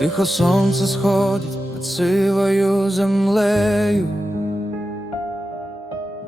Тихо сонце сходить над сивою землею,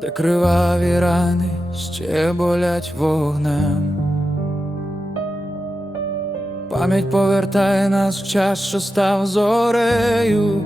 де криваві рани ще болять вогнем. Пам'ять повертає нас в час, що став зорею,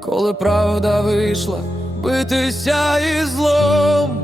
коли правда вийшла битися із злом.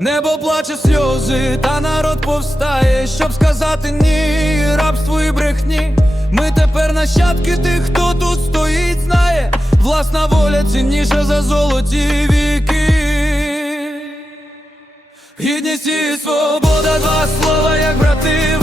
Небо плаче сльози, та народ повстає, щоб сказати ні рабству і брехні. Ми тепер нащадки тих, хто тут стоїть, знає, власна воля цінніша за золоті віки. Гідність і свобода, два слова, як брати,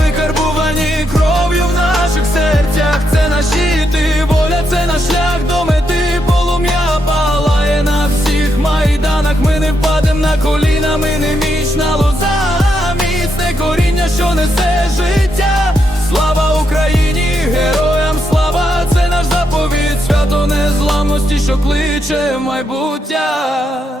впадем на коліна, ми не мічна лоза, міцне коріння, що несе життя. Слава Україні, героям слава, це наш заповідь, свято незламності, що кличе майбуття.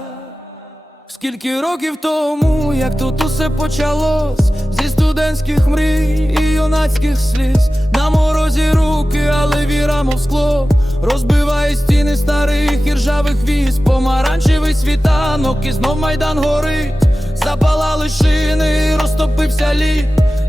Скільки років тому, як тут усе почалось, зі студентських мрій і юнацьких сліз, на морозі руки, але віра, мов скло, розбиває стіни старих і ржавих віз, помаранчевий світанок, і знов майдан горить, запалали шини, розтопився лід.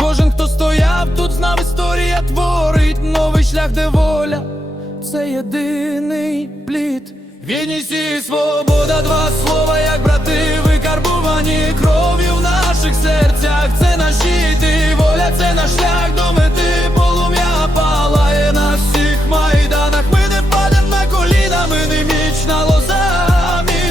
Кожен, хто стояв, тут знав, історія творить новий шлях, де воля, це єдиний плід. Вільність і свобода,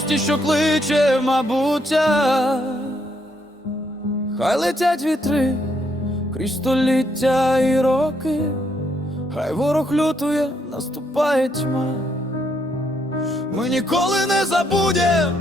незламності, що кличе мабуття. Хай летять вітри крізь століття і роки, хай ворог лютує, наступає тьма. Ми ніколи не забудем,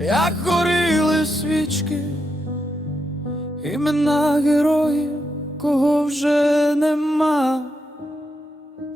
як горіли свічки, імена героїв, кого вже нема.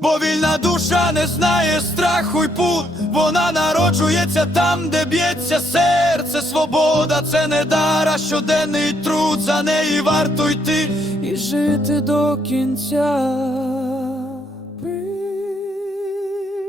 Бо вільна душа не знає страху й пут, вона народжується там, де б'ється серце, свобода, це не дара, щоденний труд, за неї варто йти і жити до кінця.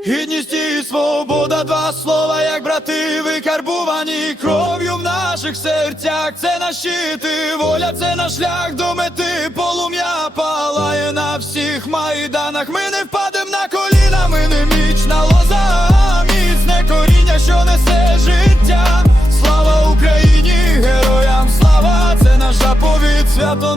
Гідність і свобода, два слова, як брати, викарбувані кров'ю в наших серцях. Це наші ти, воля, це наш шлях до мети, полум'я палає на всіх майданах. Ми не впадем на коліна, ми не мічна лоза, міцне коріння, що несе життя. Слава Україні, героям слава, це наш заповідь, свято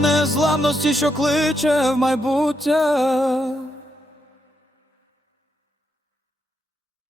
незламності, що кличе в майбуття.